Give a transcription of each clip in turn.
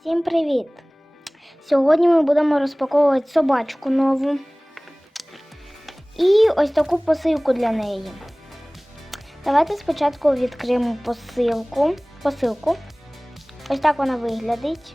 Всім привіт! Сьогодні ми будемо розпаковувати собачку нову. І ось таку посилку для неї. Давайте спочатку відкриємо посилку. посилку. Ось так вона виглядить.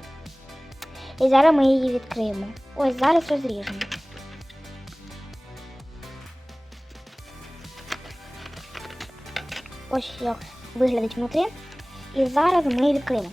І зараз ми її відкриємо. Ось зараз розріжемо. Ось як виглядить внутрі. І зараз ми відкриємо.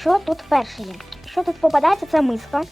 Що тут перше є? Що тут попадається, це миска.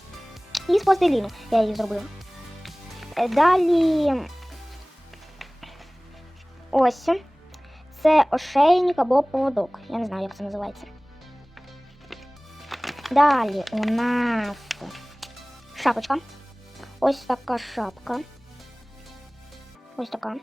І з пластиліну я її зробила. Е, Далі ось. Це ошейник або поводок. Я не знаю, як це називається. Далі у нас шапочка. Ось така шапка. Ось така.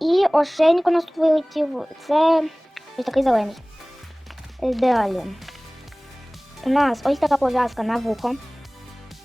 І ошейник у нас тут вилетів. Це ось такий зелений. Далі. У нас ось така пов'язка на вухо.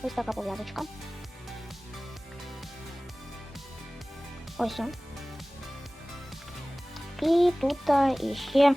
Ось така пов'язочка. Ось. І тут а, іще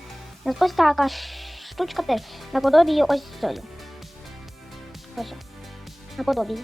ось така штучка теж наподобі ось цієї. Ось. Наподобі.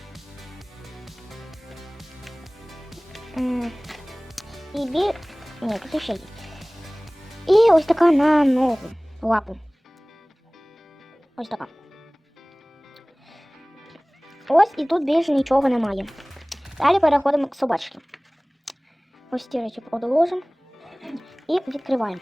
І бі... Ні, тут ще є. І ось така на ногу, лапу. Ось така. Ось і тут більше нічого немає. Далі переходимо к собачці. Ось ці речі подоложимо і відкриваємо.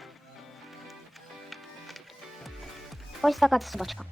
Ось така це собачка.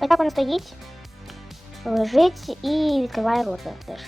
Ось так вона стоїть, лежить і відкриває рота теж.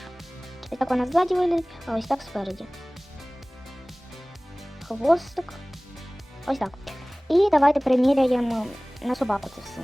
Ось так вона ззаді виглядить, а ось так спереді. Хвостик. Ось так. І давайте приміряємо на собаку це все.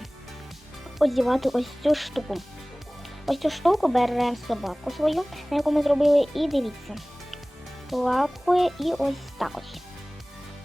Одівати ось цю штуку. Ось цю штуку беремо собаку свою, на яку ми зробили, і дивіться. Лапи і ось так ось.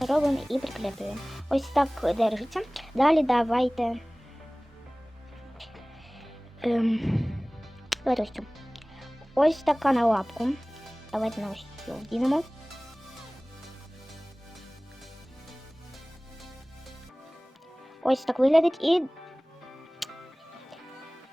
Робимо і прикріплюємо. Ось так держиться. Далі давайте. Ем, давайте ось цю. Ось така на лапку. Давайте на ось цю вдінемо. Ось так виглядить і.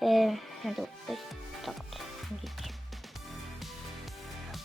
Е, надо ось так от. дивіться.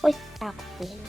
Ось так виглядить.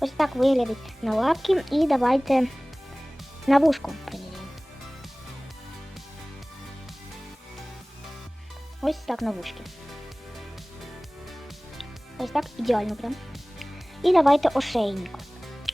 Ось так виглядить на лапки і давайте на вушку приміряємо. Ось так на вушки. Ось так ідеально прям. І давайте ошейник.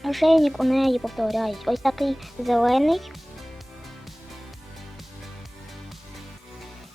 Ошейник у неї повторяють. Ось такий зелений.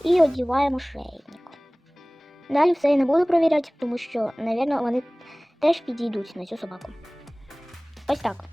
І одіваємо ошейник. Далі все я не буду провіряти, тому що, мабуть, вони теж підійдуть на цю собаку. Ось так.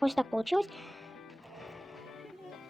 Ось так вийшло.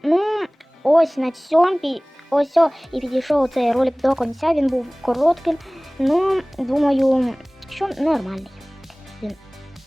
Ну, ось на цьому ось і підійшов цей ролик до кінця. Він був коротким. Ну, думаю, що нормальний.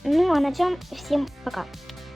Ну а на цьому всім пока.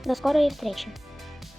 До скорої встречи.